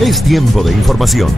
Es tiempo de información.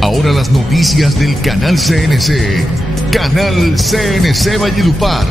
Ahora las noticias del canal CNC. Canal CNC Valledupar.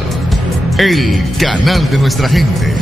El canal de nuestra gente.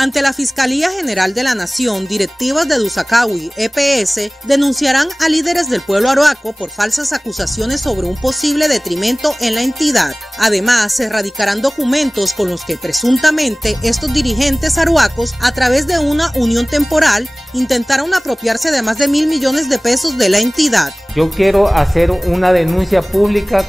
Ante la Fiscalía General de la Nación, directivas de Dusacawi, EPS, denunciarán a líderes del pueblo aroaco por falsas acusaciones sobre un posible detrimento en la entidad. Además, se erradicarán documentos con los que presuntamente estos dirigentes aroacos, a través de una unión temporal, intentaron apropiarse de más de mil millones de pesos de la entidad. Yo quiero hacer una denuncia pública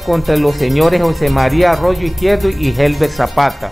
contra los señores José María Arroyo Izquierdo y Helber Zapata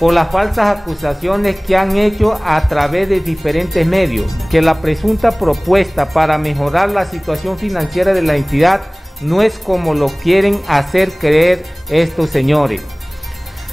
por las falsas acusaciones que han hecho a través de diferentes medios, que la presunta propuesta para mejorar la situación financiera de la entidad no es como lo quieren hacer creer estos señores.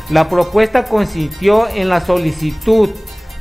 La propuesta consistió en la solicitud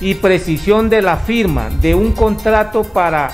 y precisión de la firma de un contrato para,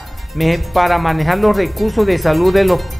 para manejar los recursos de salud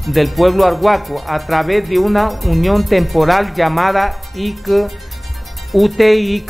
del pueblo arhuaco a través de una unión temporal llamada IC UTI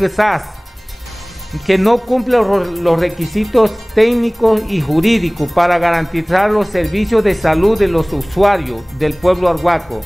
que no cumple los requisitos técnicos y jurídicos para garantizar los servicios de salud de los usuarios del pueblo arhuaco.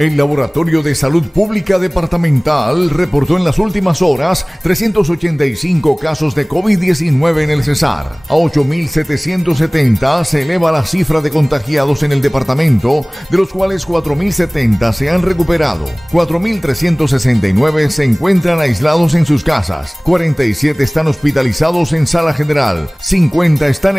El Laboratorio de Salud Pública Departamental reportó en las últimas horas 385 casos de COVID-19 en el Cesar. A 8.770 se eleva la cifra de contagiados en el departamento, de los cuales 4.070 se han recuperado. 4.369 se encuentran aislados en sus casas. 47 están hospitalizados en sala general. 50 están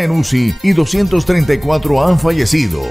en UCI y 234 han fallecido.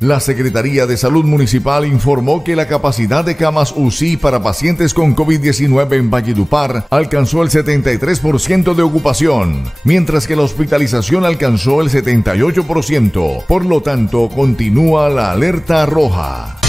La Secretaría de Salud Municipal informó que la capacidad de camas UCI para pacientes con COVID-19 en Valledupar alcanzó el 73% de ocupación, mientras que la hospitalización alcanzó el 78%. Por lo tanto, continúa la alerta roja.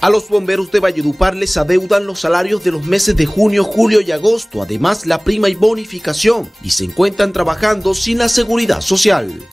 A los bomberos de Valledupar les adeudan los salarios de los meses de junio, julio y agosto, además la prima y bonificación, y se encuentran trabajando sin la seguridad social.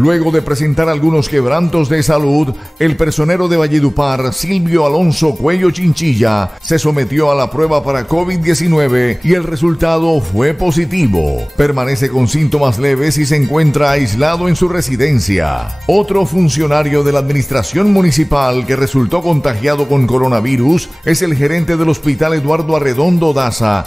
Luego de presentar algunos quebrantos de salud, el personero de Valledupar, Silvio Alonso Cuello Chinchilla, se sometió a la prueba para COVID-19 y el resultado fue positivo. Permanece con síntomas leves y se encuentra aislado en su residencia. Otro funcionario de la administración municipal que resultó contagiado con coronavirus es el gerente del Hospital Eduardo Arredondo Daza,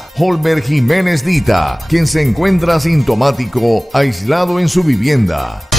Holmer Jiménez Dita, quien se encuentra asintomático, aislado en su vivienda.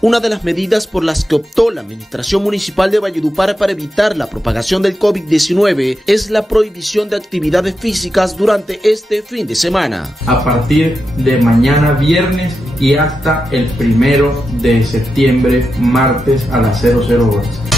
Una de las medidas por las que optó la Administración Municipal de Valledupar para evitar la propagación del COVID-19 es la prohibición de actividades físicas durante este fin de semana. A partir de mañana viernes y hasta el primero de septiembre, martes a las 00 horas.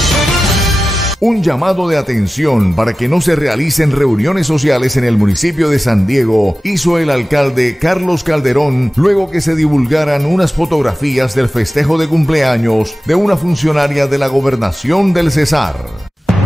Un llamado de atención para que no se realicen reuniones sociales en el municipio de San Diego hizo el alcalde Carlos Calderón luego que se divulgaran unas fotografías del festejo de cumpleaños de una funcionaria de la gobernación del Cesar.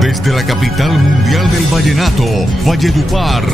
Desde la capital mundial del vallenato, Valledupar,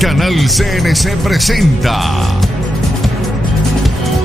Canal CNC presenta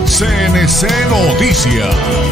CNC Noticias.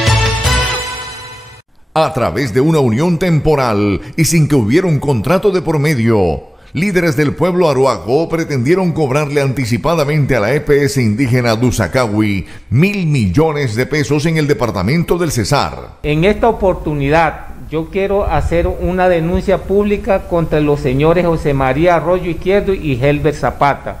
A través de una unión temporal y sin que hubiera un contrato de por medio, líderes del pueblo aruaco pretendieron cobrarle anticipadamente a la EPS indígena Dusacawi mil millones de pesos en el departamento del Cesar. En esta oportunidad, yo quiero hacer una denuncia pública contra los señores José María Arroyo Izquierdo y Helber Zapata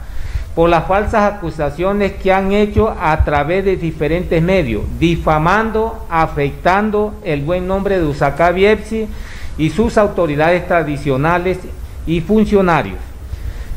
por las falsas acusaciones que han hecho a través de diferentes medios, difamando, afectando el buen nombre de Usacá Biepsi y sus autoridades tradicionales y funcionarios.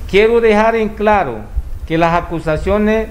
Quiero dejar en claro que las acusaciones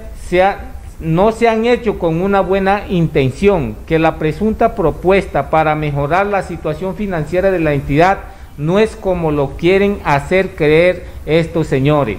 no se han hecho con una buena intención, que la presunta propuesta para mejorar la situación financiera de la entidad no es como lo quieren hacer creer estos señores.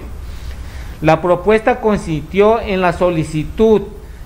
La propuesta consistió en la solicitud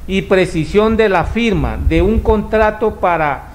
y precisión de la firma de un contrato para,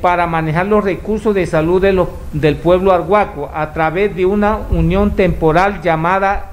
para manejar los recursos de salud de del pueblo arhuaco a través de una unión temporal llamada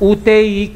UTI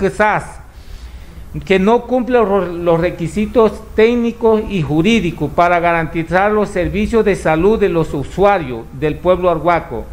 que no cumple los requisitos técnicos y jurídicos para garantizar los servicios de salud de los usuarios del pueblo arhuaco.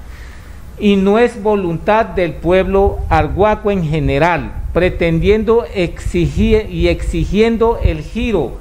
Y no es voluntad del pueblo arhuaco en general, pretendiendo exigir y exigiendo el giro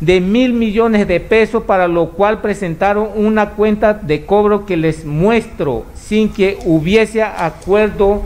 de mil millones de pesos, para lo cual presentaron una cuenta de cobro que les muestro sin que hubiese acuerdo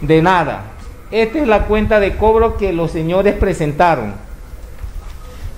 de nada. Esta es la cuenta de cobro que los señores presentaron.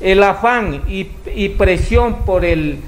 El afán y, presión por el,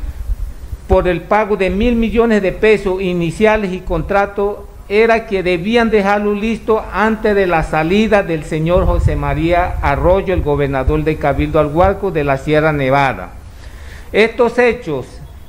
por el pago de mil millones de pesos iniciales y contrato era que debían dejarlo listo antes de la salida del señor José María Arroyo, el gobernador de Cabildo Alguarco de la Sierra Nevada. Estos hechos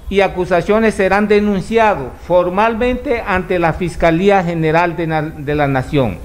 y acusaciones serán denunciados formalmente ante la Fiscalía General de la Nación.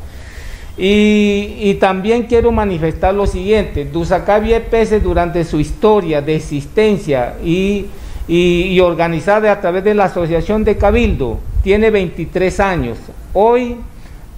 Y, también quiero manifestar lo siguiente, Dusacabi EPS durante su historia de existencia y, y, organizada a través de la Asociación de Cabildo, tiene 23 años. Hoy,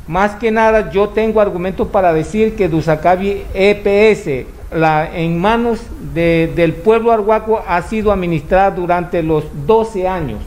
más que nada, yo tengo argumentos para decir que Dusacabi EPS, la, en manos del pueblo arhuaco, ha sido administrada durante los 12 años.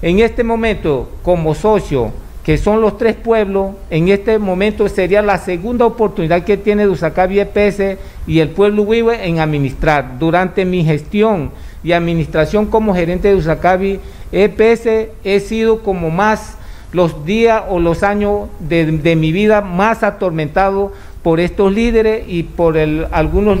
En este momento, como socio, que son los tres pueblos, en este momento sería la segunda oportunidad que tiene Dusacabi EPS y el pueblo Huihue en administrar. Durante mi gestión y administración como gerente de Dusacabi EPS he sido como más los días o los años de, mi vida más atormentado por estos líderes y por algunos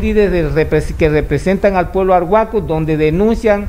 líderes que representan al pueblo arhuaco, donde denuncian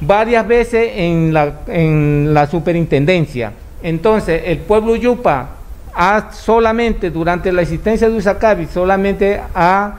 varias veces en la, en la superintendencia. Entonces, el pueblo Yupa ha solamente, durante la existencia de Usacabi, solamente ha,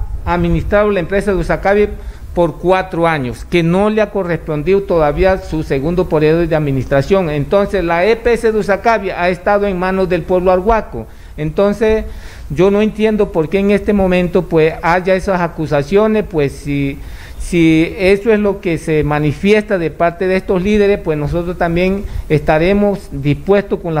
administrado la empresa de Usacabi por cuatro años, que no le ha correspondido todavía su segundo periodo de administración. Entonces, la EPS de Usacabi ha estado en manos del pueblo arhuaco. Entonces, yo no entiendo por qué en este momento pues haya esas acusaciones, pues si si eso es lo que se manifiesta de parte de estos líderes, pues nosotros también estaremos dispuestos con la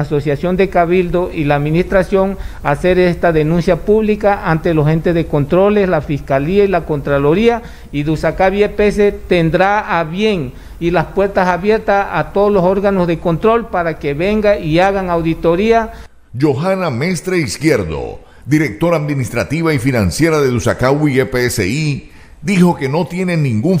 Asociación de Cabildo y la Administración a hacer esta denuncia pública ante los entes de controles, la Fiscalía y la Contraloría, y Dusacabi EPS tendrá a bien y las puertas abiertas a todos los órganos de control para que venga y hagan auditoría. Johanna Mestre Izquierdo, directora administrativa y financiera de Dusacawi EPSI, dijo que no tienen ningún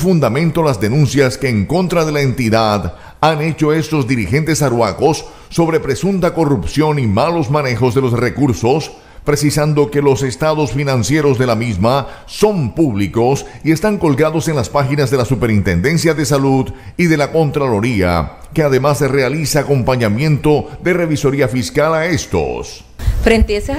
fundamento las denuncias que en contra de la entidad han hecho estos dirigentes aruacos sobre presunta corrupción y malos manejos de los recursos, precisando que los estados financieros de la misma son públicos y están colgados en las páginas de la Superintendencia de Salud y de la Contraloría, que además realiza acompañamiento de revisoría fiscal a estos. Frente a esas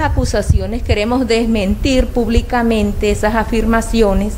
acusaciones queremos desmentir públicamente esas afirmaciones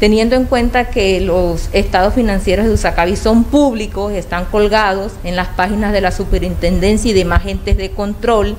teniendo en cuenta que los estados financieros de Usacabi son públicos, están colgados en las páginas de la superintendencia y de agentes de control,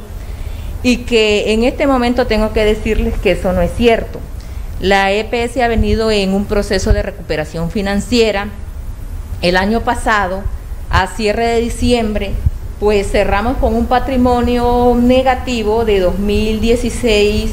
y que en este momento tengo que decirles que eso no es cierto. La EPS ha venido en un proceso de recuperación financiera. El año pasado, a cierre de diciembre, pues cerramos con un patrimonio negativo de 2.016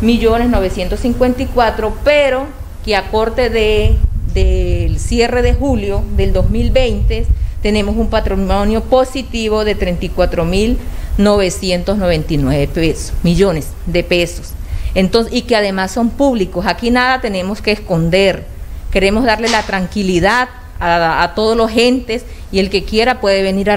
millones 954, pero que a corte de, del cierre de julio del 2020 tenemos un patrimonio positivo de 34.999 pesos, millones de pesos. Entonces, y que además son públicos. Aquí nada tenemos que esconder. Queremos darle la tranquilidad a, todos los gentes y el que quiera puede venir a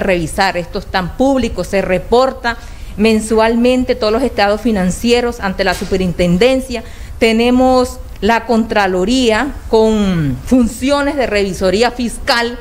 revisar. Esto es tan público, se reporta mensualmente todos los estados financieros ante la superintendencia. Tenemos la Contraloría con funciones de revisoría fiscal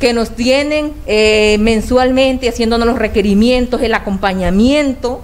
que nos tienen eh, mensualmente haciéndonos los requerimientos, el acompañamiento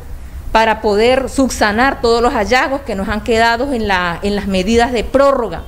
para poder subsanar todos los hallazgos que nos han quedado en, la, en las medidas de prórroga.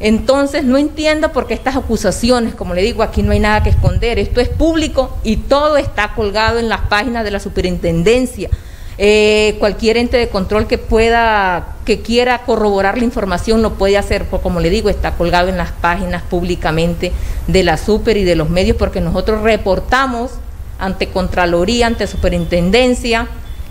Entonces no entiendo por qué estas acusaciones, como le digo, aquí no hay nada que esconder, esto es público y todo está colgado en las páginas de la superintendencia. Eh, cualquier ente de control que pueda, que quiera corroborar la información lo puede hacer, porque como le digo, está colgado en las páginas públicamente de la super y de los medios, porque nosotros reportamos ante Contraloría, ante Superintendencia,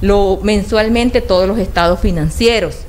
lo, mensualmente todos los estados financieros.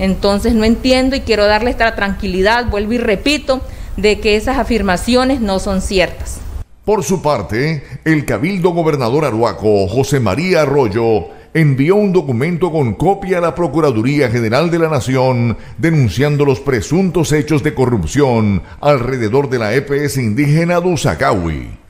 Entonces no entiendo y quiero darle esta tranquilidad, vuelvo y repito, de que esas afirmaciones no son ciertas. Por su parte, el cabildo gobernador Aruaco, José María Arroyo, envió un documento con copia a la Procuraduría General de la Nación denunciando los presuntos hechos de corrupción alrededor de la EPS indígena Dusacawi.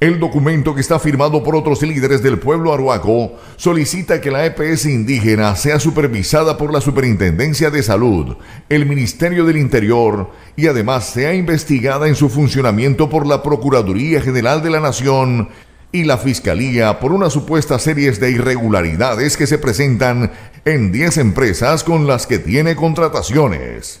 El documento que está firmado por otros líderes del pueblo aruaco solicita que la EPS indígena sea supervisada por la Superintendencia de Salud, el Ministerio del Interior y además sea investigada en su funcionamiento por la Procuraduría General de la Nación y la Fiscalía por una supuesta serie de irregularidades que se presentan en 10 empresas con las que tiene contrataciones.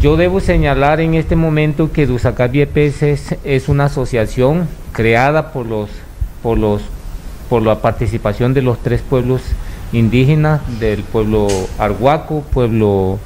Yo debo señalar en este momento que Dusacabi EPS es, una asociación creada por los por los por la participación de los tres pueblos indígenas del pueblo Arhuaco, pueblo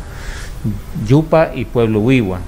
Yupa y pueblo Huiwa.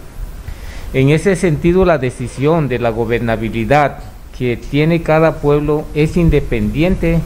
En ese sentido, la decisión de la gobernabilidad que tiene cada pueblo es independiente,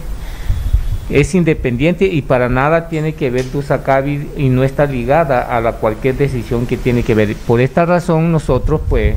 es independiente y para nada tiene que ver Dusacabi y no está ligada a la cualquier decisión que tiene que ver. Por esta razón nosotros pues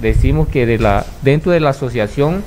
decimos que de la, dentro de la asociación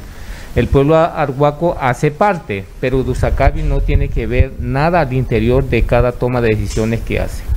el pueblo arhuaco hace parte, pero Dusacabi no tiene que ver nada al interior de cada toma de decisiones que hace.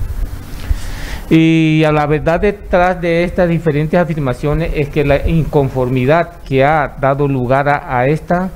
Y a la verdad detrás de estas diferentes afirmaciones es que la inconformidad que ha dado lugar a, esta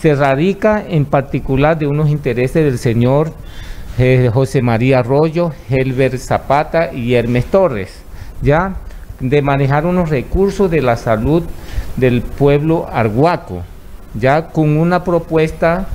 se radica en particular de unos intereses del señor eh, José María Arroyo, Helber Zapata y Hermes Torres, ya de manejar unos recursos de la salud del pueblo arhuaco, ya con una propuesta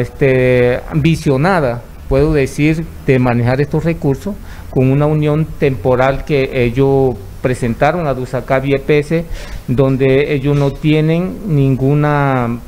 este, visionada, puedo decir, de manejar estos recursos con una unión temporal que ellos presentaron a Dusacabi EPS, donde ellos no tienen ninguna,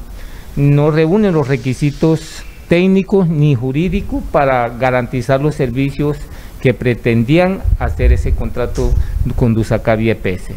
no reúnen los requisitos técnicos ni jurídicos para garantizar los servicios que pretendían hacer ese contrato con Dusacabi EPS.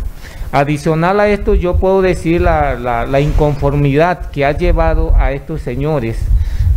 Adicional a esto, yo puedo decir la, la, inconformidad que ha llevado a estos señores,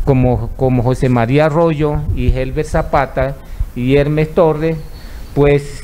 como, como José María Arroyo y Helber Zapata, y Hermes Torres, pues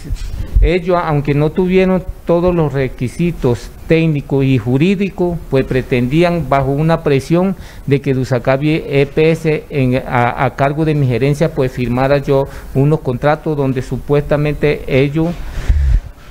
ellos, aunque no tuvieron todos los requisitos técnicos y jurídicos, pues pretendían bajo una presión de que Dusacabi EPS a, cargo de mi gerencia, pues firmara yo unos contratos donde supuestamente ellos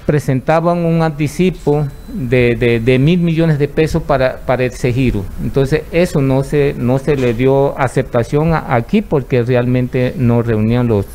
presentaban un anticipo de, mil millones de pesos para, para ese giro. Entonces eso no se, no se le dio aceptación aquí porque realmente no reunían los,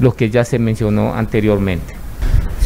los que ya se mencionó anteriormente.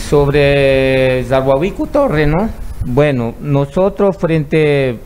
Sobre Zarbabico Torre, ¿no? Bueno, nosotros frente,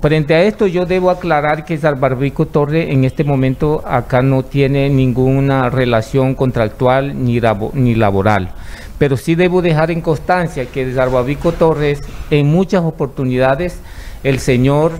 frente a esto yo debo aclarar que Zarbabico Torre en este momento acá no tiene ninguna relación contractual ni, ni laboral. Pero sí debo dejar en constancia que Zarbabico Torres en muchas oportunidades el señor,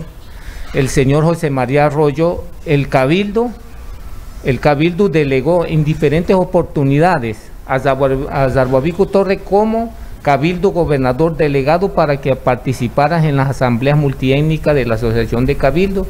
el señor José María Arroyo, el Cabildo, el Cabildo delegó en diferentes oportunidades a Zarbabico Torre como Cabildo Gobernador Delegado para que participaran en las asambleas multiétnicas de la Asociación de Cabildo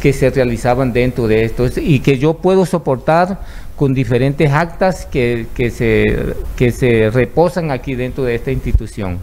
que se realizaban dentro de esto y que yo puedo soportar con diferentes actas que, se, que se reposan aquí dentro de esta institución.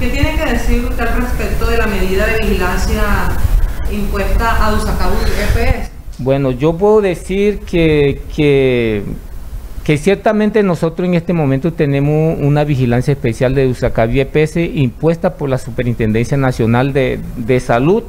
¿Qué tiene que decir usted respecto de la medida de vigilancia impuesta a Dusacabú EPS? Bueno, yo puedo decir que, que, ciertamente nosotros en este momento tenemos una vigilancia especial de Usacabi EPS impuesta por la Superintendencia Nacional de, de Salud,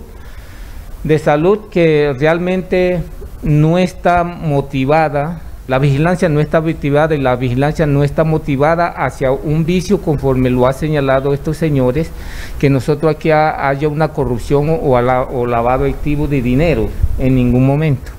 de Salud que realmente no está motivada la vigilancia no está motivada y la vigilancia no está motivada hacia un vicio conforme lo ha señalado estos señores, que nosotros aquí haya una corrupción o, lavado activo de dinero en ningún momento.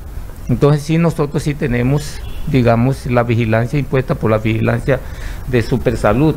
Entonces sí, nosotros sí tenemos, digamos, la vigilancia impuesta por la vigilancia de Supersalud.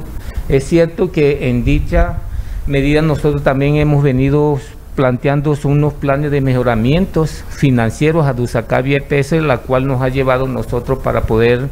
Es cierto que en dicha medida nosotros también hemos venido planteando unos planes de mejoramientos financieros a Dusacabi EPS, la cual nos ha llevado nosotros para poder,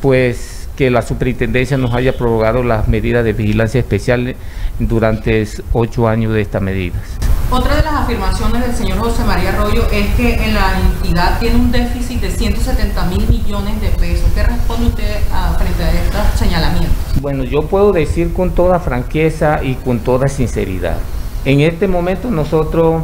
pues, que la superintendencia nos haya prorrogado las medidas de vigilancia especial durante ocho años de estas medidas. Otra de las afirmaciones del señor José María Arroyo es que en la entidad tiene un déficit de 170 mil millones de pesos. ¿Qué responde usted frente a estos señalamientos? Bueno, yo puedo decir con toda franqueza y con toda sinceridad. En este momento nosotros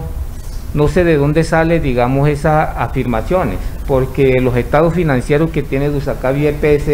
no sé de dónde sale, digamos, esas afirmaciones, porque los estados financieros que tiene Dusacabia EPS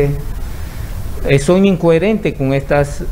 eh, son incoherentes con estas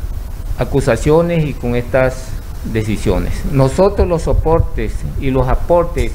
acusaciones y con estas decisiones. Nosotros los soportes y los aportes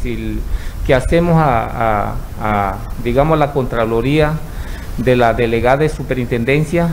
que hacemos a, digamos, la Contraloría de la delegada de superintendencia,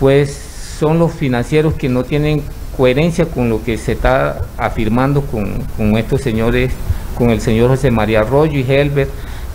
pues son los financieros que no tienen coherencia con lo que se está afirmando con, estos señores, con el señor José María Arroyo y Helbert,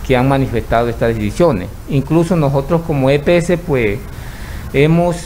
que han manifestado estas decisiones. Incluso nosotros como EPS, pues hemos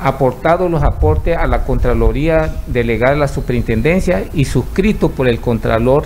aportado los aportes a la Contraloría Delegada de la Superintendencia y suscrito por el Contralor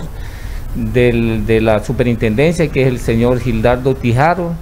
de la Superintendencia, que es el señor Gildardo Tijaro,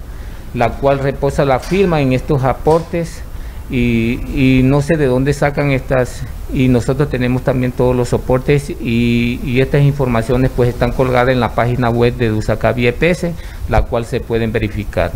la cual reposa la firma en estos aportes y, no sé de dónde sacan estas y nosotros tenemos también todos los soportes y, estas informaciones pues están colgadas en la página web de Dusacabi EPS, la cual se pueden verificar.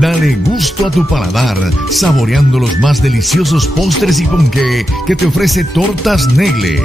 Dale gusto a tu paladar, saboreando los más deliciosos postres y ponqué que te ofrece Tortas Negle.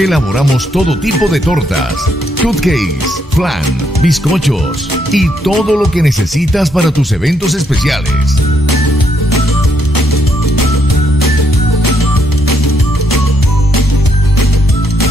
Elaboramos todo tipo de tortas, cupcakes, flan, bizcochos y todo lo que necesitas para tus eventos especiales.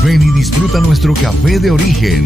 Ven y disfruta nuestro café de origen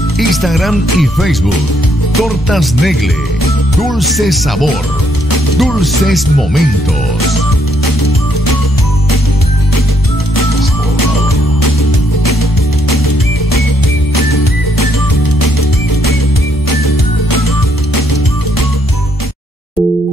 Instagram y Facebook. Tortas Negle. Dulce sabor. Dulces momentos.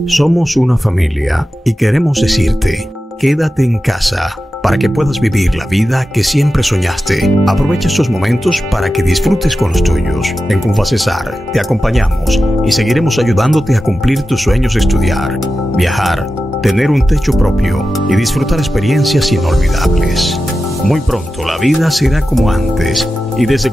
Somos una familia y queremos decirte, quédate en casa para que puedas vivir la vida que siempre soñaste. Aprovecha estos momentos para que disfrutes con los tuyos. En Confacesar te acompañamos y seguiremos ayudándote a cumplir tus sueños de estudiar, viajar, tener un techo propio y disfrutar experiencias inolvidables. Muy pronto la vida será como antes y desde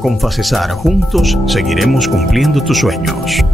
Confacesar juntos seguiremos cumpliendo tus sueños.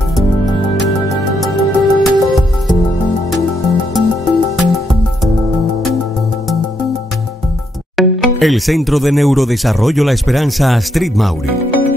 El Centro de Neurodesarrollo La Esperanza Street Mauri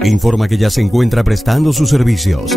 informa que ya se encuentra prestando sus servicios,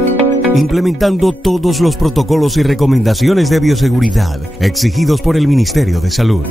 implementando todos los protocolos y recomendaciones de bioseguridad exigidos por el Ministerio de Salud.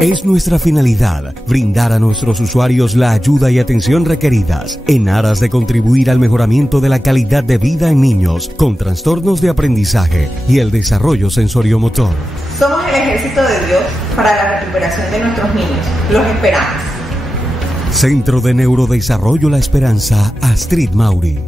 Es nuestra finalidad brindar a nuestros usuarios la ayuda y atención requeridas en aras de contribuir al mejoramiento de la calidad de vida en niños con trastornos de aprendizaje y el desarrollo sensoriomotor. Somos el ejército de Dios para la recuperación de nuestros niños. Los esperamos. Centro de Neurodesarrollo La Esperanza, Astrid Mauri.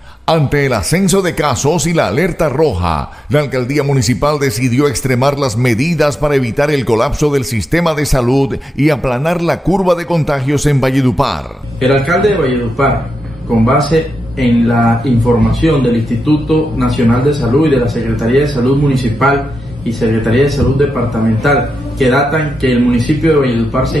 Ante el ascenso de casos y la alerta roja, la alcaldía municipal decidió extremar las medidas para evitar el colapso del sistema de salud y aplanar la curva de contagios en Valledupar. El alcalde de Valledupar, con base en la información del Instituto Nacional de Salud y de la Secretaría de Salud Municipal y Secretaría de Salud Departamental, que datan que el municipio de Valledupar se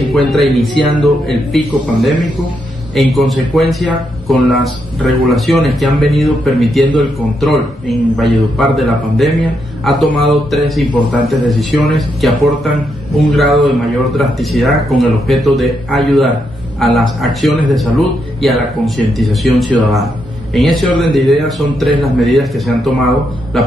encuentra iniciando el pico pandémico, en consecuencia, con las regulaciones que han venido permitiendo el control en Valledupar de la pandemia, ha tomado tres importantes decisiones que aportan un grado de mayor drasticidad con el objeto de ayudar a las acciones de salud y a la concientización ciudadana. En ese orden de ideas son tres las medidas que se han tomado. La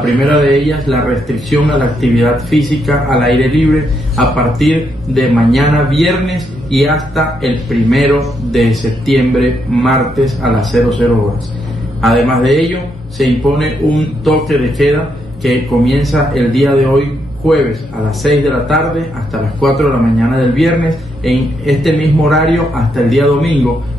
primera de ellas, la restricción a la actividad física al aire libre a partir de mañana viernes y hasta el primero de septiembre, martes a las 00 horas. Además de ello, se impone un toque de queda que comienza el día de hoy jueves a las 6 de la tarde hasta las 4 de la mañana del viernes, en este mismo horario hasta el día domingo,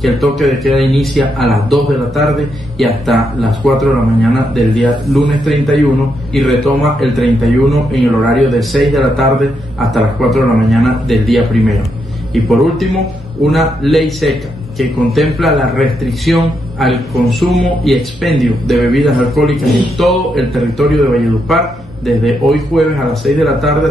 que el toque de queda inicia a las 2 de la tarde y hasta las 4 de la mañana del día lunes 31 y retoma el 31 en el horario de 6 de la tarde hasta las 4 de la mañana del día primero. Y por último, una ley seca que contempla la restricción al consumo y expendio de bebidas alcohólicas en todo el territorio de Valledupar desde hoy jueves a las 6 de la tarde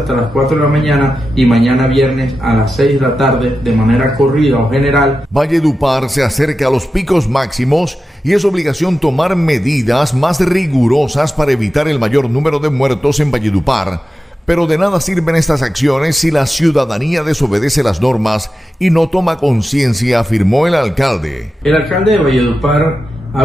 hasta las 4 de la mañana y mañana viernes a las 6 de la tarde de manera corrida o general. Valledupar se acerca a los picos máximos y es obligación tomar medidas más rigurosas para evitar el mayor número de muertos en Valledupar. Pero de nada sirven estas acciones si la ciudadanía desobedece las normas y no toma conciencia, afirmó el alcalde. El alcalde de Valledupar ha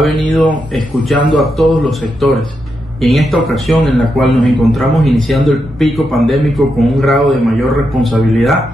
venido escuchando a todos los sectores en esta ocasión en la cual nos encontramos iniciando el pico pandémico con un grado de mayor responsabilidad,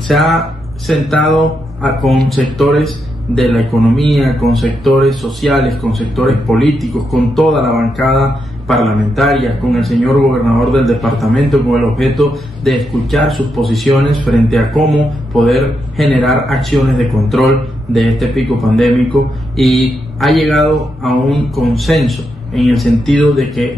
se ha sentado con sectores de la economía, con sectores sociales, con sectores políticos, con toda la bancada parlamentaria, con el señor gobernador del departamento, con el objeto de escuchar sus posiciones frente a cómo poder generar acciones de control de este pico pandémico. Y ha llegado a un consenso en el sentido de que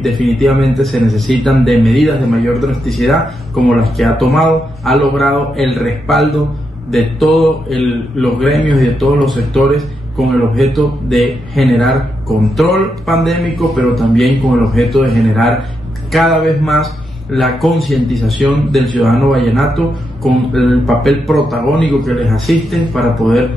definitivamente se necesitan de medidas de mayor drasticidad como las que ha tomado, ha logrado el respaldo de todos los gremios y de todos los sectores con el objeto de generar control pandémico, pero también con el objeto de generar cada vez más la concientización del ciudadano vallenato con el papel protagónico que les asiste para poder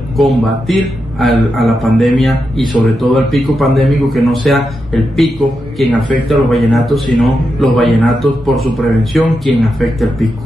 combatir a la pandemia y sobre todo al pico pandémico, que no sea el pico quien afecte a los vallenatos, sino los vallenatos por su prevención quien afecte al pico.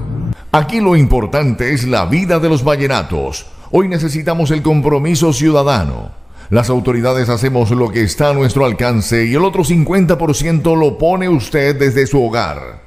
Aquí lo importante es la vida de los vallenatos. Hoy necesitamos el compromiso ciudadano. Las autoridades hacemos lo que está a nuestro alcance y el otro 50% lo pone usted desde su hogar.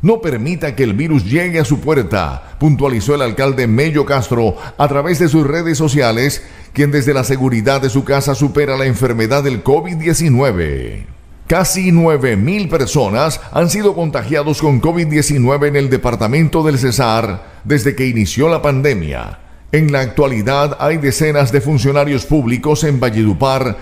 No permita que el virus llegue a su puerta, puntualizó el alcalde Mello Castro a través de sus redes sociales, quien desde la seguridad de su casa supera la enfermedad del COVID-19. Casi 9.000 personas han sido contagiados con COVID-19 en el departamento del Cesar desde que inició la pandemia. En la actualidad hay decenas de funcionarios públicos en Valledupar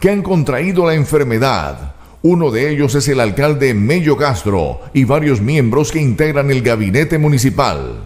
que han contraído la enfermedad. Uno de ellos es el alcalde Mello Castro y varios miembros que integran el gabinete municipal.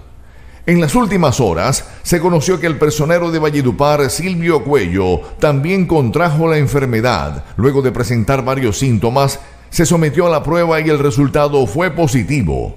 En las últimas horas se conoció que el personero de Valledupar, Silvio Cuello, también contrajo la enfermedad. Luego de presentar varios síntomas, se sometió a la prueba y el resultado fue positivo.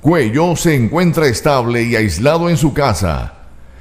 Cuello se encuentra estable y aislado en su casa.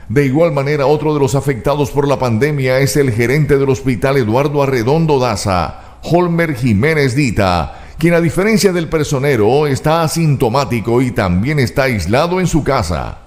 De igual manera, otro de los afectados por la pandemia es el gerente del hospital Eduardo Arredondo Daza, Holmer Jiménez Dita, quien a diferencia del personero está asintomático y también está aislado en su casa.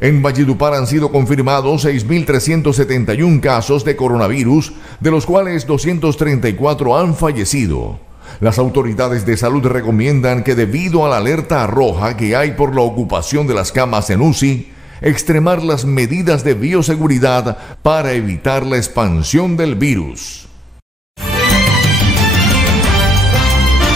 En Valledupar han sido confirmados 6.371 casos de coronavirus, de los cuales 234 han fallecido. Las autoridades de salud recomiendan que debido a la alerta roja que hay por la ocupación de las camas en UCI, extremar las medidas de bioseguridad para evitar la expansión del virus.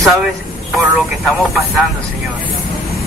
sabes por lo que estamos pasando, Señor.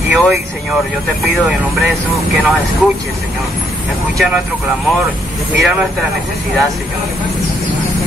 Y hoy, Señor, yo te pido en nombre de Jesús que nos escuches, Señor. Escucha nuestro clamor, mira nuestra necesidad, Señor.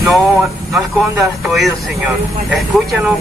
No, no escondas tu oído, Señor. Escúchanos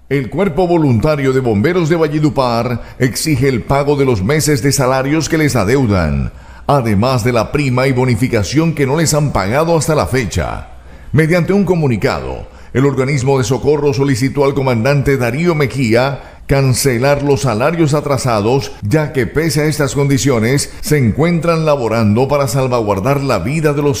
el Cuerpo Voluntario de Bomberos de Valledupar exige el pago de los meses de salarios que les adeudan, además de la prima y bonificación que no les han pagado hasta la fecha. Mediante un comunicado, el organismo de socorro solicitó al comandante Darío Mejía cancelar los salarios atrasados, ya que pese a estas condiciones se encuentran laborando para salvaguardar la vida de los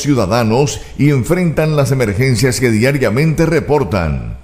ciudadanos y enfrentan las emergencias que diariamente reportan.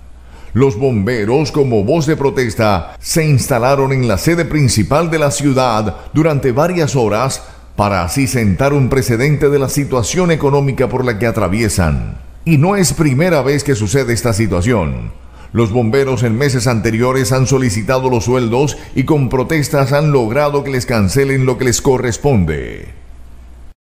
Los bomberos, como voz de protesta, se instalaron en la sede principal de la ciudad durante varias horas para así sentar un precedente de la situación económica por la que atraviesan. Y no es primera vez que sucede esta situación. Los bomberos en meses anteriores han solicitado los sueldos y con protestas han logrado que les cancelen lo que les corresponde.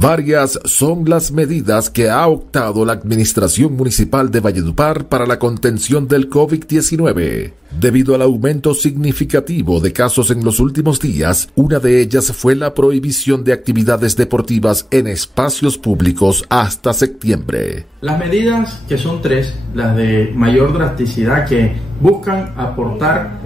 Varias son las medidas que ha optado la Administración Municipal de Valledupar para la contención del COVID-19. Debido al aumento significativo de casos en los últimos días, una de ellas fue la prohibición de actividades deportivas en espacios públicos hasta septiembre. Las medidas, que son tres, las de mayor drasticidad que buscan aportar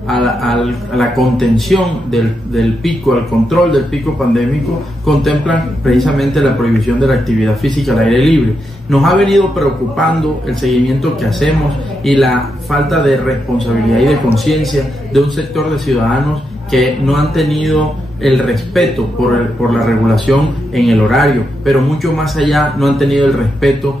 a la, contención del, del, pico, al control del pico pandémico, contemplan precisamente la prohibición de la actividad física al aire libre. Nos ha venido preocupando el seguimiento que hacemos y la falta de responsabilidad y de conciencia de un sector de ciudadanos que no han tenido el respeto por, por la regulación en el horario, pero mucho más allá no han tenido el respeto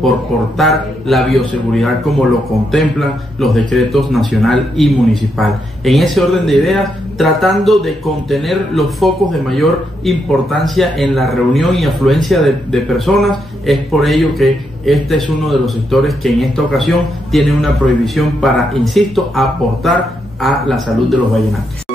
por portar la bioseguridad como lo contemplan los decretos nacional y municipal. En ese orden de ideas, tratando de contener los focos de mayor importancia en la reunión y afluencia de, de personas, es por ello que este es uno de los sectores que en esta ocasión tiene una prohibición para, insisto, aportar a la salud de los vallenatos.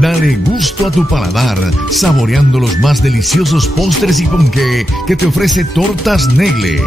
Dale gusto a tu paladar, saboreando los más deliciosos postres y ponqué que te ofrece Tortas Negle.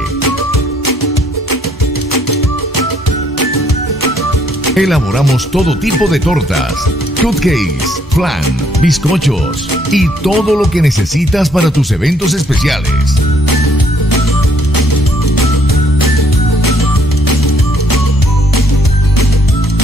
Elaboramos todo tipo de tortas, cupcakes, flan, bizcochos y todo lo que necesitas para tus eventos especiales.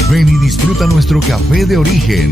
Ven y disfruta nuestro café de origen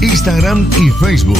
Instagram y Facebook.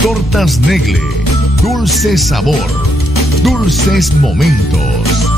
Tortas Negle. Dulce sabor. Dulces momentos.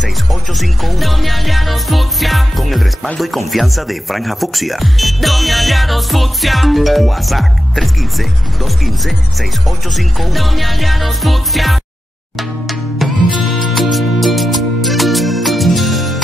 315-215-6851. Doña Aliados Fucsia. Con el respaldo y confianza de Franja Fucsia. Doña Aliados Fucsia. WhatsApp 315-215-6851. Doña Aliados Fucsia.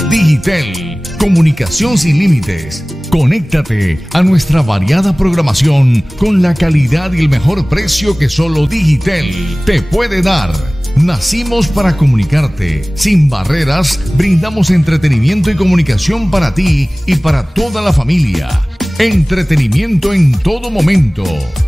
Digitel, comunicación sin límites. Conéctate a nuestra variada programación con la calidad y el mejor precio que solo Digitel te puede dar. Nacimos para comunicarte. Sin barreras, brindamos entretenimiento y comunicación para ti y para toda la familia. Entretenimiento en todo momento.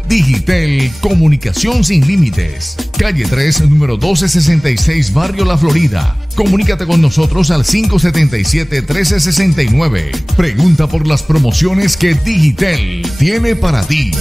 Digitel Comunicación sin límites. Calle 3, número 1266, Barrio La Florida. Comunícate con nosotros al 577-1369. Pregunta por las promociones que Digitel tiene para ti.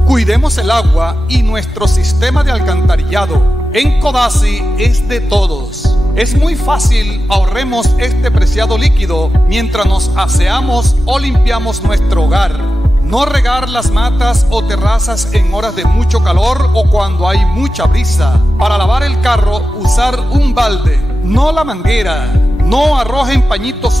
Cuidemos el agua y nuestro sistema de alcantarillado. En Codazzi es de todos. Es muy fácil, ahorremos este preciado líquido mientras nos aseamos o limpiamos nuestro hogar. No regar las matas o terrazas en horas de mucho calor o cuando hay mucha brisa. Para lavar el carro, usar un balde, no la manguera No arrojen pañitos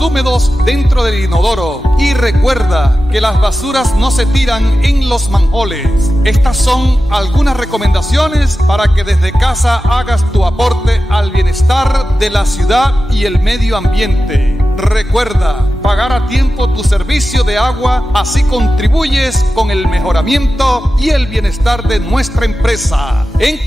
húmedos dentro del inodoro. Y recuerda que las basuras no se tiran en los manjoles. Estas son algunas recomendaciones para que desde casa hagas tu aporte al bienestar de la ciudad y el medio ambiente. Recuerda, pagar a tiempo tu servicio de agua, así contribuyes con el mejoramiento y el bienestar de nuestra empresa. En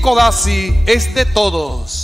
Codasi es de todos.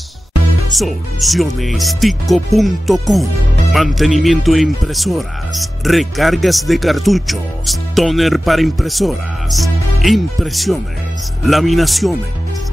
Solucionestico.com Mantenimiento de impresoras, recargas de cartuchos, toner para impresoras, impresiones, laminaciones,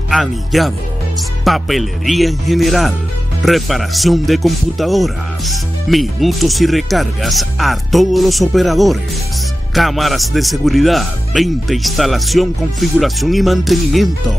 anillados, papelería en general, reparación de computadoras, minutos y recargas a todos los operadores. Cámaras de seguridad, 20 instalación, configuración y mantenimiento.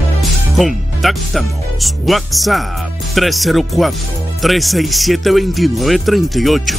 Contáctanos WhatsApp 304-367-2938.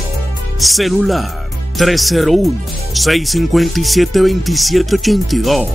Celular 301-657-2782.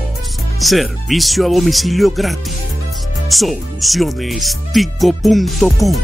Servicio a domicilio gratis. Solucionestico.com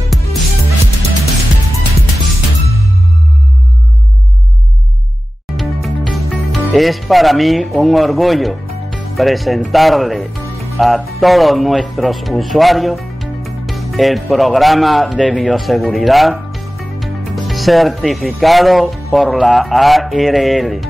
Es para mí un orgullo presentarle a todos nuestros usuarios el programa de bioseguridad certificado por la ARL,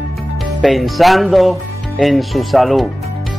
pensando en su salud,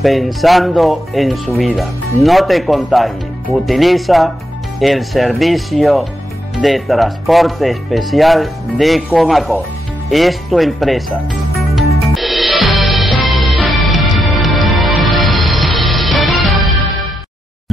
pensando en su vida. No te contagies, utiliza el servicio de transporte especial de Comacor. Es tu empresa.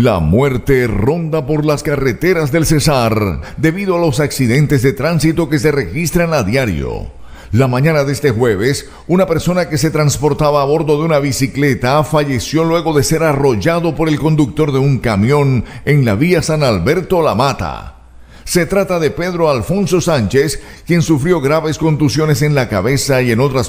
La muerte ronda por las carreteras del Cesar debido a los accidentes de tránsito que se registran a diario. La mañana de este jueves, una persona que se transportaba a bordo de una bicicleta falleció luego de ser arrollado por el conductor de un camión en la vía San Alberto La Mata. Se trata de Pedro Alfonso Sánchez, quien sufrió graves contusiones en la cabeza y en otras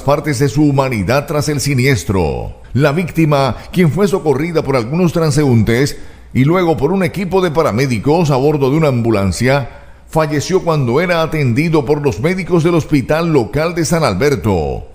partes de su humanidad tras el siniestro. La víctima, quien fue socorrida por algunos transeúntes, y luego por un equipo de paramédicos a bordo de una ambulancia, falleció cuando era atendido por los médicos del hospital local de San Alberto.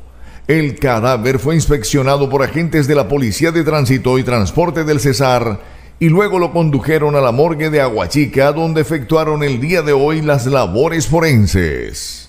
El cadáver fue inspeccionado por agentes de la Policía de Tránsito y Transporte del Cesar y luego lo condujeron a la morgue de Aguachica donde efectuaron el día de hoy las labores forenses.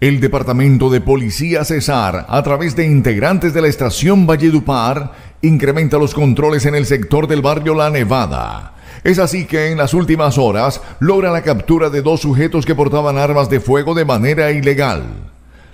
El Departamento de Policía Cesar, a través de integrantes de la estación Valledupar, incrementa los controles en el sector del barrio La Nevada. Es así que en las últimas horas logra la captura de dos sujetos que portaban armas de fuego de manera ilegal.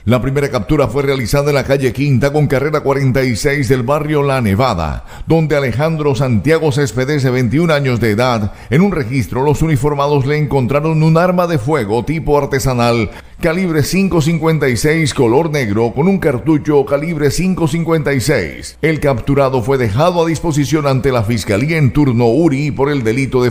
La primera captura fue realizada en la calle Quinta con carrera 46 del barrio La Nevada, donde Alejandro Santiago Céspedes, de 21 años de edad, en un registro los uniformados le encontraron un arma de fuego tipo artesanal calibre 5.56 color negro con un cartucho calibre 5.56. El capturado fue dejado a disposición ante la Fiscalía en turno URI por el delito de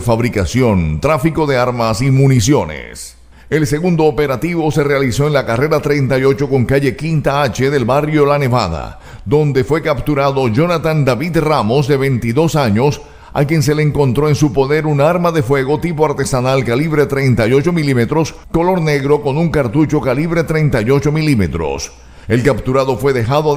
fabricación, tráfico de armas y municiones. El segundo operativo se realizó en la carrera 38 con calle Quinta H del barrio La Nevada, donde fue capturado Jonathan David Ramos de 22 años, a quien se le encontró en su poder un arma de fuego tipo artesanal calibre 38 milímetros, color negro con un cartucho calibre 38 milímetros. El capturado fue dejado a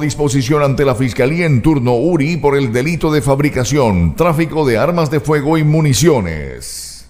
disposición ante la Fiscalía en turno URI por el delito de fabricación, tráfico de armas de fuego y municiones.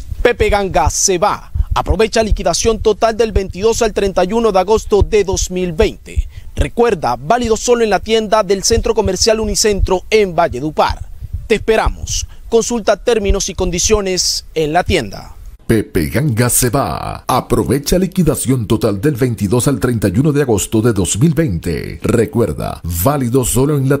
Pepe Ganga se va Aprovecha liquidación total del 22 al 31 de agosto de 2020. Recuerda, válido solo en la tienda del Centro Comercial Unicentro en Valledupar. Te esperamos. Consulta términos y condiciones en la tienda. Pepe Ganga se va. Aprovecha liquidación total del 22 al 31 de agosto de 2020. Recuerda, válido solo en la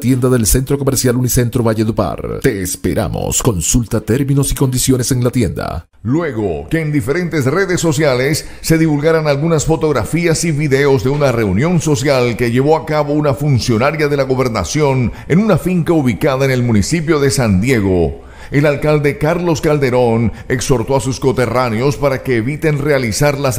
tienda del Centro Comercial Unicentro Valledupar. Te esperamos. Consulta términos y condiciones en la tienda. Luego que en diferentes redes sociales se divulgaran algunas fotografías y videos de una reunión social que llevó a cabo una funcionaria de la gobernación en una finca ubicada en el municipio de San Diego el alcalde Carlos Calderón exhortó a sus coterráneos para que eviten realizar las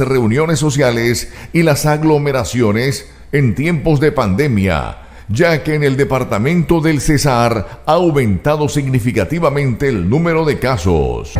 reuniones sociales y las aglomeraciones en tiempos de pandemia, ya que en el departamento del Cesar ha aumentado significativamente el número de casos.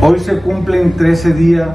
Hoy se cumplen 13 días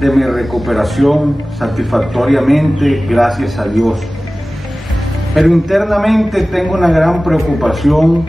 de mi recuperación satisfactoriamente, gracias a Dios. Pero internamente tengo una gran preocupación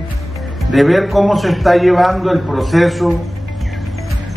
de ver cómo se está llevando el proceso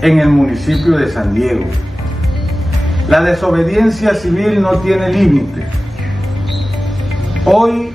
en el municipio de San Diego. La desobediencia civil no tiene límite. Hoy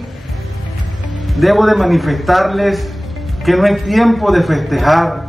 debo de manifestarles que no es tiempo de festejar,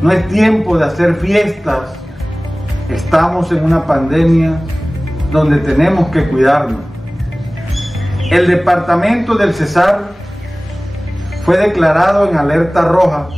no es tiempo de hacer fiestas. Estamos en una pandemia donde tenemos que cuidarnos. El departamento del Cesar fue declarado en alerta roja.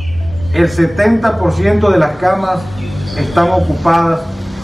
El 70% de las camas están ocupadas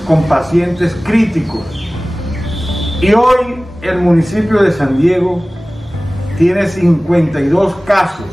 con pacientes críticos. Y hoy el municipio de San Diego tiene 52 casos.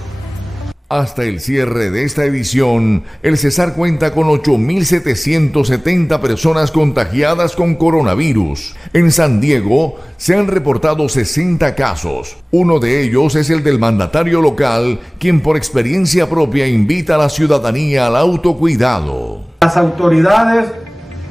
Hasta el cierre de esta edición, el Cesar cuenta con 8.770 personas contagiadas con coronavirus. En San Diego se han reportado 60 casos. Uno de ellos es el del mandatario local, quien por experiencia propia invita a la ciudadanía al autocuidado. Las autoridades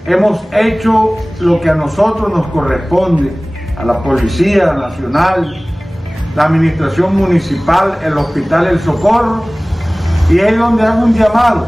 hemos hecho lo que a nosotros nos corresponde, a la Policía Nacional, la Administración Municipal, el Hospital El Socorro, y es donde hago un llamado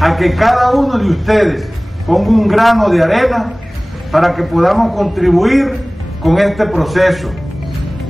a que cada uno de ustedes ponga un grano de arena para que podamos contribuir con este proceso.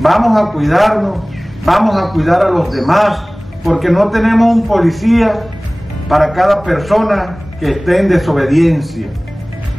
Vamos a cuidarnos, vamos a cuidar a los demás, porque no tenemos un policía para cada persona que esté en desobediencia.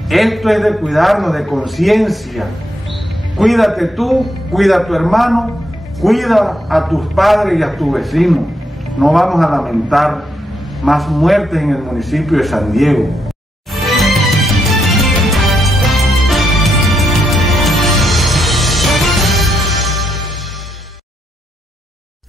Esto es de cuidarnos, de conciencia. Cuídate tú, cuida a tu hermano, cuida a tus padres y a tus vecinos. No vamos a lamentar más muertes en el municipio de San Diego.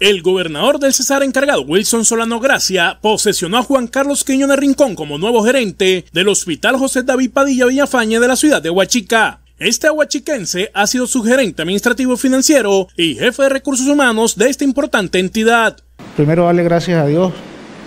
El gobernador del Cesar encargado, Wilson Solano Gracia, posesionó a Juan Carlos Quiñones Rincón como nuevo gerente del Hospital José David Padilla Villafañe de la ciudad de Huachica. Este aguachiquense ha sido su gerente administrativo financiero y jefe de recursos humanos de esta importante entidad. Primero darle gracias a Dios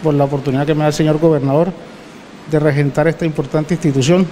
por la oportunidad que me da el señor gobernador de regentar esta importante institución.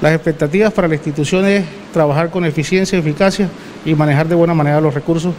Las expectativas para la institución es trabajar con eficiencia, eficacia y manejar de buena manera los recursos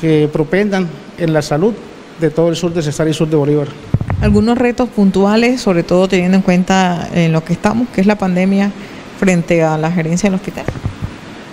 que propendan en la salud de todo el sur de Cesar y sur de Bolívar. Algunos retos puntuales, sobre todo teniendo en cuenta en lo que estamos, que es la pandemia, frente a la gerencia del hospital.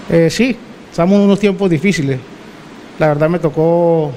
Eh, sí, estamos en unos tiempos difíciles. La verdad me tocó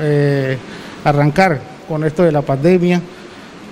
eh, arrancar con esto de la pandemia,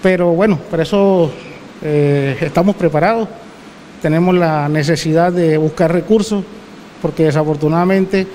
pero bueno, para eso eh, estamos preparados. Tenemos la necesidad de buscar recursos, porque desafortunadamente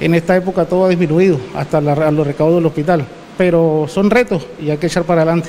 en esta época todo ha disminuido, hasta los recaudos del hospital, pero son retos y hay que echar para adelante.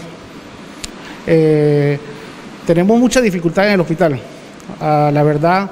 Tenemos muchas dificultades en el hospital, ah, la verdad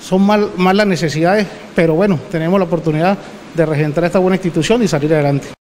son más, más las necesidades, pero bueno, tenemos la oportunidad de regentar esta buena institución y salir adelante.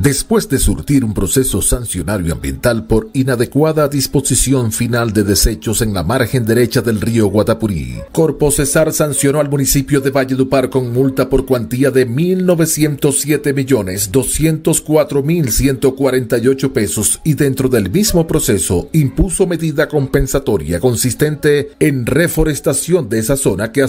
Después de surtir un proceso sancionario ambiental por inadecuada disposición final de desechos en la margen derecha del río Guatapurí, Corpo Cesar sancionó al municipio de Valledupar con multa por cuantía de 1.907 millones 204 mil 148 pesos y dentro del mismo proceso impuso medida compensatoria consistente en reforestación de esa zona que ha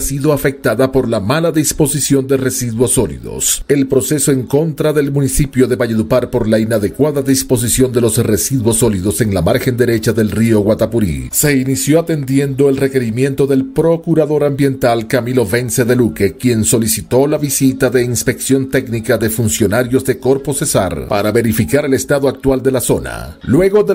sido afectada por la mala disposición de residuos sólidos. El proceso en contra del municipio de Valledupar por la inadecuada disposición de los residuos sólidos en la margen derecha del río Guatapurí. Se inició atendiendo el requerimiento del procurador ambiental Camilo Vence de Luque, quien solicitó la visita de inspección técnica de funcionarios de Corpo Cesar para verificar el estado actual de la zona. Luego de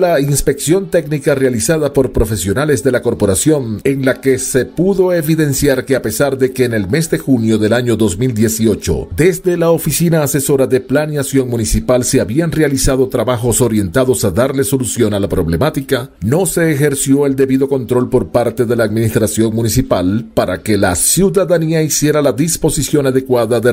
la inspección técnica realizada por profesionales de la corporación, en la que se pudo evidenciar que a pesar de que en el mes de junio del año 2018, desde la Oficina Asesora de Planeación Municipal se habían realizado trabajos orientados a darle solución a la problemática, no se ejerció el debido control por parte de la administración municipal para que la ciudadanía hiciera la disposición adecuada de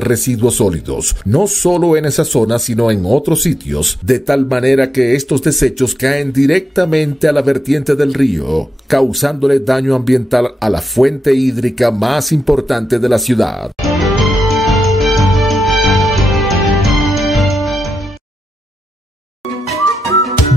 residuos sólidos, no solo en esa zona, sino en otros sitios, de tal manera que estos desechos caen directamente a la vertiente del río, causándole daño ambiental a la fuente hídrica más importante de la ciudad.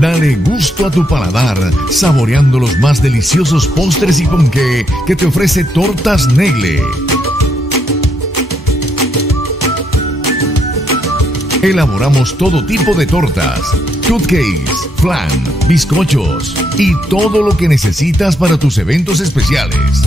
Dale gusto a tu paladar, saboreando los más deliciosos postres y ponqué que te ofrece Tortas Negle. Elaboramos todo tipo de tortas, cupcakes, flan, bizcochos y todo lo que necesitas para tus eventos especiales.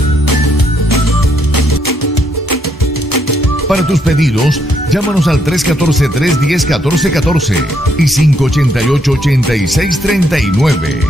Para tus pedidos, llámanos al 314-310-1414 y 588-8639.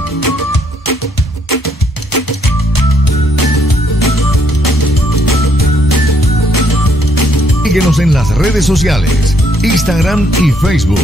Síguenos en las redes sociales, Instagram y Facebook.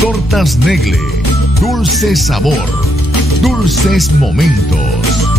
Tortas Negle, dulce sabor, dulces momentos.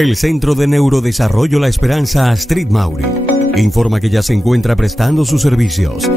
El Centro de Neurodesarrollo La Esperanza Astrid Mauri informa que ya se encuentra prestando sus servicios,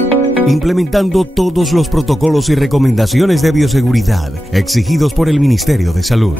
implementando todos los protocolos y recomendaciones de bioseguridad exigidos por el Ministerio de Salud.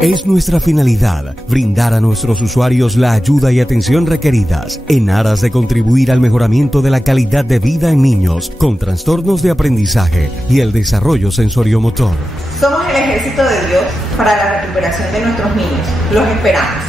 Es nuestra finalidad brindar a nuestros usuarios la ayuda y atención requeridas en aras de contribuir al mejoramiento de la calidad de vida en niños con trastornos de aprendizaje y el desarrollo sensoriomotor. Somos el ejército de Dios para la recuperación de nuestros niños. Los esperamos.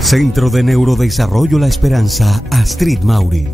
Centro de Neurodesarrollo La Esperanza, Astrid Mauri.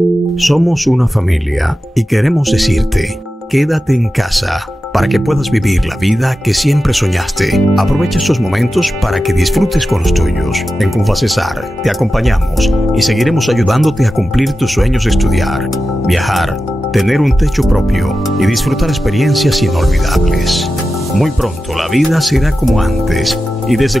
Somos una familia y queremos decirte, quédate en casa para que puedas vivir la vida que siempre soñaste. Aprovecha estos momentos para que disfrutes con los tuyos. En Confacesar te acompañamos y seguiremos ayudándote a cumplir tus sueños estudiar, viajar, tener un techo propio y disfrutar experiencias inolvidables. Muy pronto la vida será como antes y desde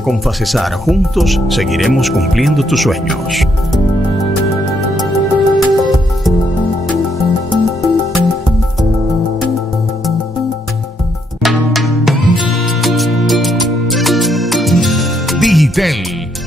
Confacesar juntos seguiremos cumpliendo tus sueños.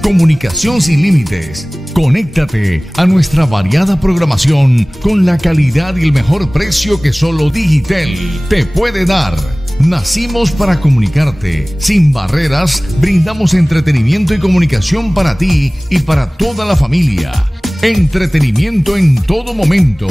Comunicación sin límites. Conéctate a nuestra variada programación con la calidad y el mejor precio que solo Digitel te puede dar. Nacimos para comunicarte. Sin barreras, brindamos entretenimiento y comunicación para ti y para toda la familia. Entretenimiento en todo momento.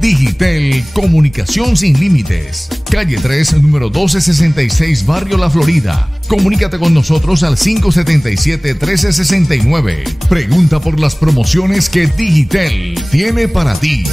Digitel Comunicación sin límites. Calle 3, número 1266, Barrio La Florida. Comunícate con nosotros al 577-1369. Pregunta por las promociones que Digitel tiene para ti.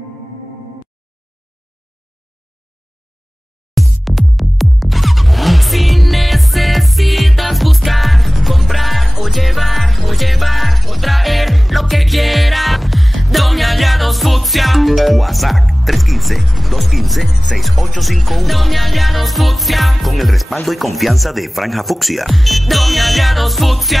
Respaldo y confianza de Franja Fucsia. Doña Llanos Fucsia.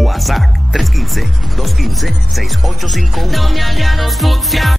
WhatsApp 315-215-6851. Doña Llanos Fucsia.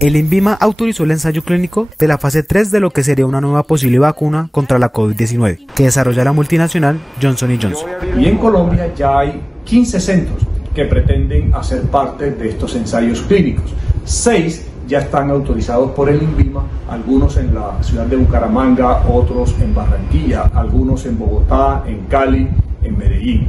El INVIMA autorizó el ensayo clínico de la fase 3 de lo que sería una nueva posible vacuna contra la COVID-19 que desarrolla la multinacional Johnson Johnson. Y en Colombia ya hay 15 centros que pretenden hacer parte de estos ensayos clínicos. Seis ya están autorizados por el INVIMA, algunos en la ciudad de Bucaramanga, otros en Barranquilla, algunos en Bogotá, en Cali, en Medellín.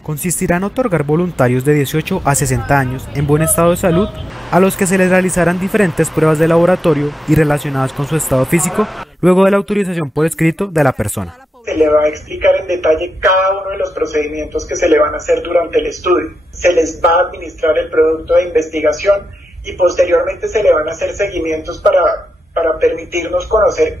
Consistirá en otorgar voluntarios de 18 a 60 años en buen estado de salud a los que se les realizarán diferentes pruebas de laboratorio y relacionadas con su estado físico luego de la autorización por escrito de la persona. Se le va a explicar en detalle cada uno de los procedimientos que se le van a hacer durante el estudio. Se les va a administrar el producto de investigación y posteriormente se le van a hacer seguimientos para, para permitirnos conocer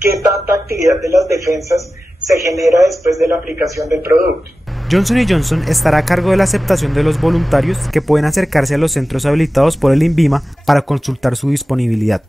qué tanta actividad de las defensas se genera después de la aplicación del producto. Johnson Johnson estará a cargo de la aceptación de los voluntarios que pueden acercarse a los centros habilitados por el INVIMA para consultar su disponibilidad.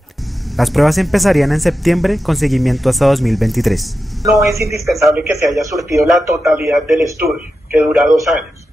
Las pruebas empezarían en septiembre con seguimiento hasta 2023. No es indispensable que se haya surtido la totalidad del estudio, que dura dos años,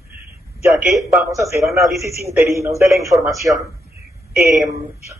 ya que vamos a hacer análisis interinos de la información eh,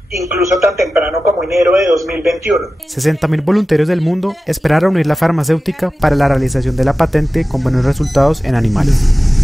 incluso tan temprano como enero de 2021. 60.000 voluntarios del mundo esperaron unir la farmacéutica para la realización de la patente con buenos resultados en animales.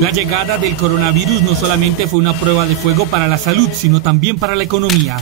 La llegada del coronavirus no solamente fue una prueba de fuego para la salud, sino también para la economía.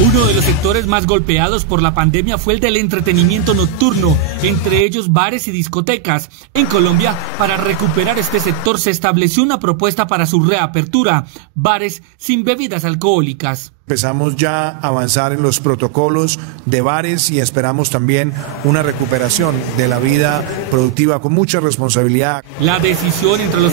Uno de los sectores más golpeados por la pandemia fue el del entretenimiento nocturno, entre ellos bares y discotecas. En Colombia, para recuperar este sector se estableció una propuesta para su reapertura, bares sin bebidas alcohólicas. Empezamos ya a avanzar en los protocolos de bares y esperamos también una recuperación de la vida productiva con mucha responsabilidad. La decisión entre los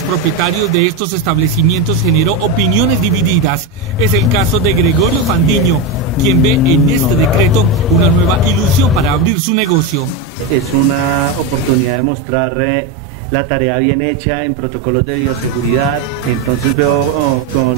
propietarios de estos establecimientos generó opiniones divididas. Es el caso de Gregorio Fandiño, quien ve en este decreto una nueva ilusión para abrir su negocio. Es una oportunidad de mostrar eh, la tarea bien hecha en protocolos de bioseguridad. Entonces veo oh, con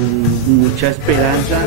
mucha esperanza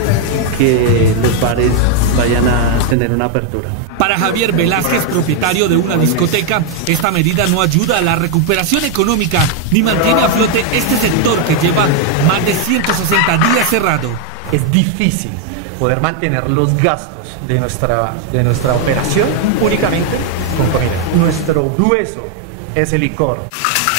que los bares vayan a tener una apertura. Para Javier Velázquez, propietario de una discoteca, esta medida no ayuda a la recuperación económica ni mantiene a flote este sector que lleva más de 160 días cerrado. Es difícil poder mantener los gastos de nuestra, de nuestra operación únicamente con comida. Nuestro grueso es el licor.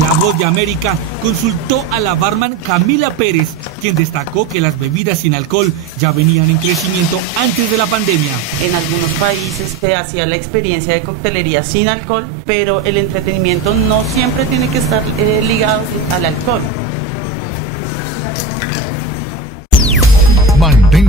La Voz de América consultó a la barman Camila Pérez, quien destacó que las bebidas sin alcohol ya venían en crecimiento antes de la pandemia. En algunos países se hacía la experiencia de coctelería sin alcohol, pero el entretenimiento no siempre tiene que estar eh, ligado al alcohol.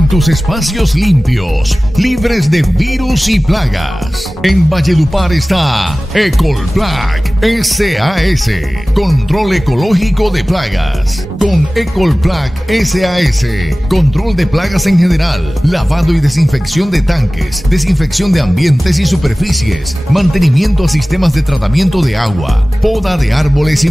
Tus espacios limpios, libres de virus y plagas. En Valledupar está Ecolplac SAS, control ecológico de plagas. Con Ecolplac SAS, control de plagas en general, lavado y desinfección de tanques, desinfección de ambientes y superficies, mantenimiento a sistemas de tratamiento de agua, poda de árboles y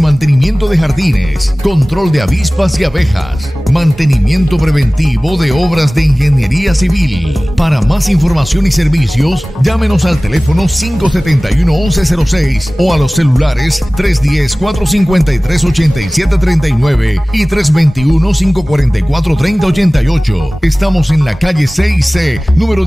mantenimiento de jardines, control de avispas y abejas, mantenimiento preventivo de obras de ingeniería civil. Para más información y servicios, llámenos al teléfono 571-1106 o a los celulares 310-453-8739 y 321-544-3088. Estamos en la calle 6C, número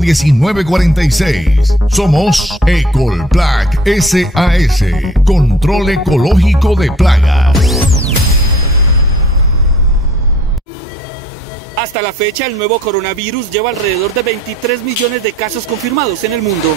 1946. Somos Ecolplac SAS, control ecológico de plagas. Hasta la fecha, el nuevo coronavirus lleva alrededor de 23 millones de casos confirmados en el mundo.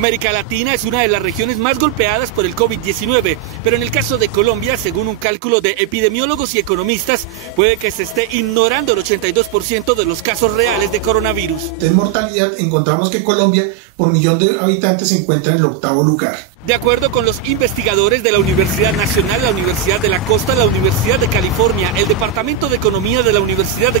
América Latina es una de las regiones más golpeadas por el COVID-19, pero en el caso de Colombia, según un cálculo de epidemiólogos y economistas, puede que se esté ignorando el 82% de los casos reales de coronavirus. En mortalidad encontramos que Colombia por millón de habitantes se encuentra en el octavo lugar. De acuerdo con los investigadores de la Universidad Nacional, la Universidad de la Costa, la Universidad de California, el Departamento de Economía de la Universidad de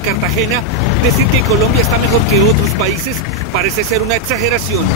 Cartagena, decir que Colombia está mejor que otros países parece ser una exageración.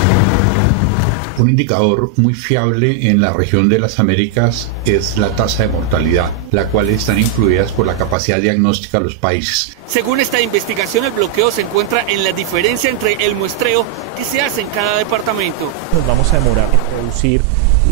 Un indicador muy fiable en la región de las Américas es la tasa de mortalidad, la cual están influidas por la capacidad diagnóstica de los países. Según esta investigación, el bloqueo se encuentra en la diferencia entre el muestreo que se hace en cada departamento. Nos vamos a demorar en reducir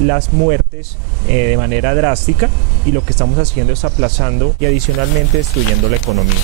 las muertes eh, de manera drástica y lo que estamos haciendo es aplazando y adicionalmente destruyendo la economía.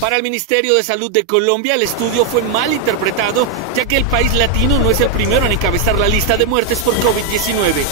Para el Ministerio de Salud de Colombia, el estudio fue mal interpretado, ya que el país latino no es el primero en encabezar la lista de muertes por COVID-19.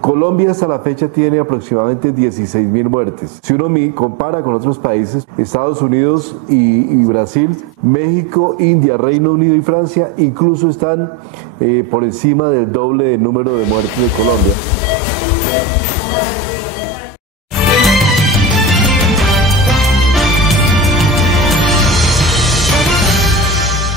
Colombia hasta la fecha tiene aproximadamente 16 mil muertes. Si uno compara con otros países, Estados Unidos y, y, Brasil, México, India, Reino Unido y Francia incluso están eh, por encima del doble del número de muertes de Colombia.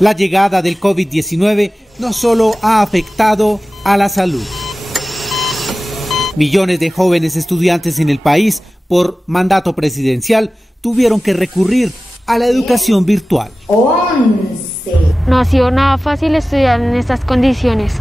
La llegada del COVID-19 no solo ha afectado a la salud. Millones de jóvenes estudiantes en el país por mandato presidencial, tuvieron que recurrir a la educación virtual. No ha sido nada fácil estudiar en estas condiciones.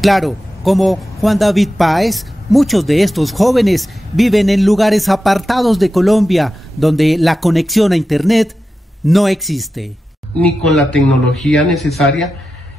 Claro, como Juan David Páez, muchos de estos jóvenes viven en lugares apartados de Colombia donde la conexión a Internet no existe. Ni con la tecnología necesaria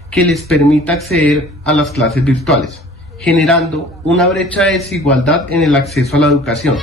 que les permita acceder a las clases virtuales, generando una brecha de desigualdad en el acceso a la educación.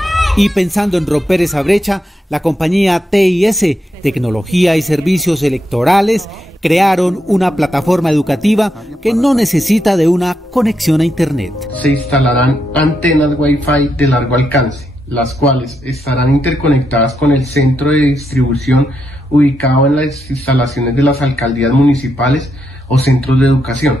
Y pensando en romper esa brecha, la compañía TIS, Tecnología y Servicios Electorales, crearon una plataforma educativa que no necesita de una conexión a Internet. Se instalarán antenas Wi-Fi de largo alcance, las cuales estarán interconectadas con el centro de distribución ubicado en las instalaciones de las alcaldías municipales o centros de educación.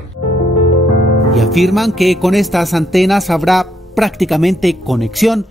Y afirman que con estas antenas habrá prácticamente conexión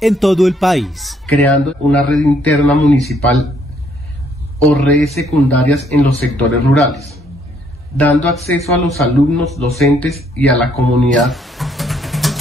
en todo el país. Creando una red interna municipal o redes secundarias en los sectores rurales, dando acceso a los alumnos, docentes y a la comunidad.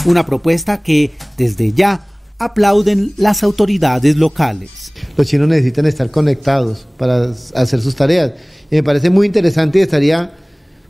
Una propuesta que desde ya aplauden las autoridades locales. Los chinos necesitan estar conectados para hacer sus tareas. Y me parece muy interesante y estaría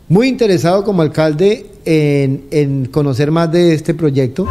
muy interesado como alcalde en, en conocer más de este proyecto.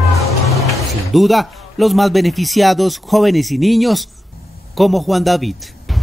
Sin duda, los más beneficiados, jóvenes y niños, como Juan David.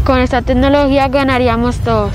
Con esta tecnología ganaríamos todos.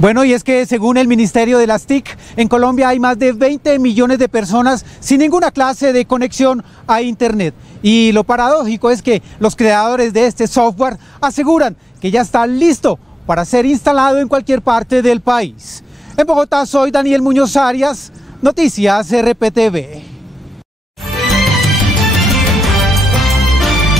Bueno, y es que según el Ministerio de las TIC, en Colombia hay más de 20 millones de personas sin ninguna clase de conexión a Internet. Y lo paradójico es que los creadores de este software aseguran que ya está listo para ser instalado en cualquier parte del país. En Bogotá soy Daniel Muñoz Arias, Noticias RPTV.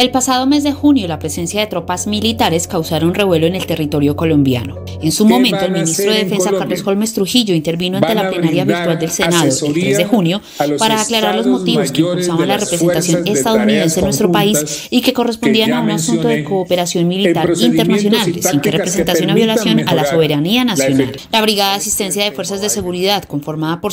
El pasado mes de junio, la presencia de tropas militares causaron revuelo en el territorio colombiano. En su momento, el ministro de Defensa Carlos Holmes Trujillo intervino ante la plenaria virtual del Senado el 3 de junio para aclarar los motivos que impulsaban la representación estadounidense en nuestro país y que correspondían a un asunto de cooperación militar internacional, sin que representasen una violación a la soberanía nacional. La Brigada de Asistencia de Fuerzas de Seguridad, conformada por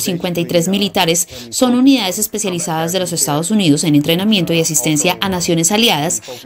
53 militares, son unidades especializadas de los Estados Unidos en entrenamiento y asistencia a naciones aliadas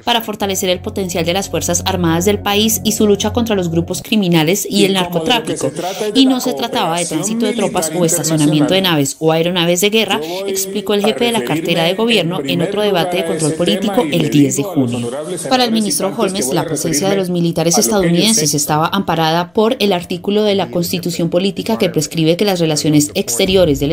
para fortalecer el potencial de las Fuerzas Armadas del país y su lucha contra los grupos criminales y el narcotráfico. Y no se trataba de tránsito de tropas o estacionamiento de naves o aeronaves de guerra, explicó el jefe de la cartera de gobierno en otro debate de control político el 10 de junio. Para el ministro Holmes, la presencia de los militares estadounidenses estaba amparada por el artículo de la Constitución Política que prescribe que las relaciones exteriores del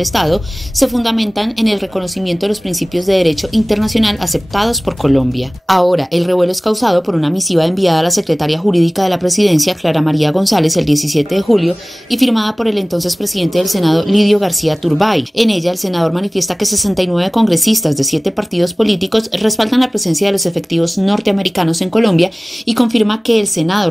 Estado se fundamentan en el reconocimiento de los principios de derecho internacional aceptados por Colombia. Ahora, el revuelo es causado por una misiva enviada a la secretaria jurídica de la presidencia, Clara María González, el 17 de julio y firmada por el entonces presidente del Senado, Lidio García Turbay. En ella, el senador manifiesta que 69 congresistas de siete partidos políticos respaldan la presencia de los efectivos norteamericanos en Colombia y confirma que el Senado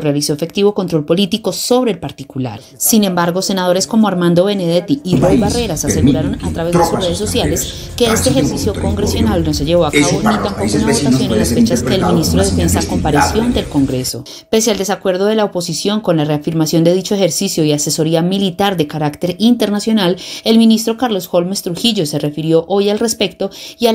realizó efectivo control político sobre el particular. Sin embargo, senadores como Armando Benedetti y Roy Barreras aseguraron a través de sus redes sociales que este ejercicio congresional no se llevó a cabo ni tampoco una votación las fechas que el ministro de Defensa compareció ante el Congreso. Pese al desacuerdo de la oposición con la reafirmación de dicho ejercicio y asesoría militar de carácter internacional, el ministro Carlos Holmes Trujillo se refirió hoy al respecto y a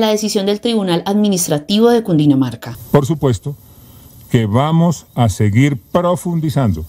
la decisión del Tribunal Administrativo de Cundinamarca. Por supuesto que vamos a seguir profundizando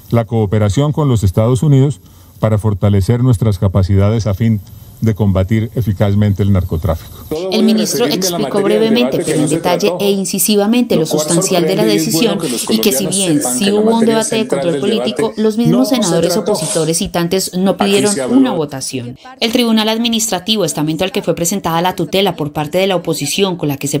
la cooperación con los Estados Unidos para fortalecer nuestras capacidades a fin de combatir eficazmente el narcotráfico. El ministro explicó brevemente, pero en detalle e incisivamente, lo sustancial de la decisión y que si bien sí hubo un debate de control político, los mismos senadores opositores citantes no pidieron una votación. El Tribunal Administrativo, estamento al que fue presentada la tutela por parte de la oposición con la que se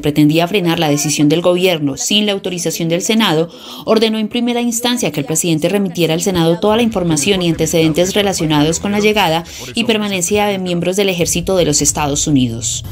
pretendía frenar la decisión del gobierno sin la autorización del Senado, ordenó en primera instancia que el presidente remitiera al Senado toda la información y antecedentes relacionados con la llegada y permanencia de miembros del ejército de los Estados Unidos.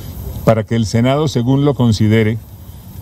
Para que el Senado, según lo considere,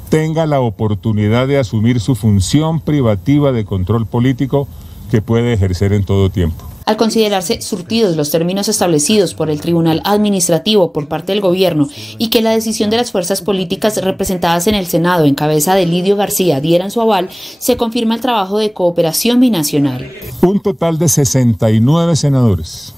tenga la oportunidad de asumir su función privativa de control político que puede ejercer en todo tiempo. Al considerarse surtidos los términos establecidos por el Tribunal Administrativo por parte del gobierno y que la decisión de las fuerzas políticas representadas en el Senado en cabeza de Lidio García dieran su aval, se confirma el trabajo de cooperación binacional. Un total de 69 senadores,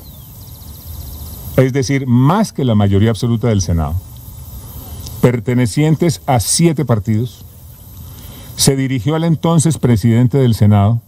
es decir, más que la mayoría absoluta del Senado, pertenecientes a siete partidos, se dirigió al entonces presidente del Senado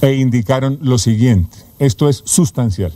e indicaron lo siguiente, esto es sustancial.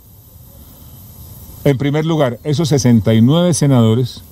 En primer lugar, esos 69 senadores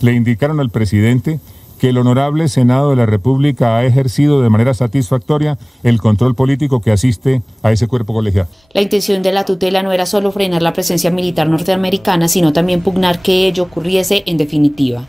le indicaron al presidente que el honorable Senado de la República ha ejercido de manera satisfactoria el control político que asiste a ese cuerpo colegiado. La intención de la tutela no era solo frenar la presencia militar norteamericana, sino también pugnar que ello ocurriese en definitiva.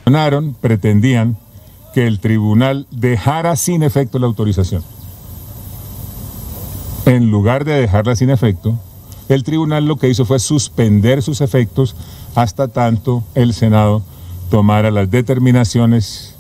Pretendían que el tribunal dejara sin efecto la autorización. En lugar de dejarla sin efecto, el tribunal lo que hizo fue suspender sus efectos hasta tanto el Senado tomara las determinaciones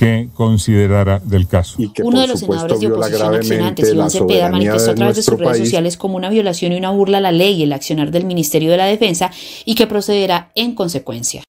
que considerara del caso. Uno de los senadores de oposición accionantes, Iván Cepeda, manifestó a través de sus redes sociales como una violación y una burla a la ley y el accionar del Ministerio de la Defensa y que procederá en consecuencia.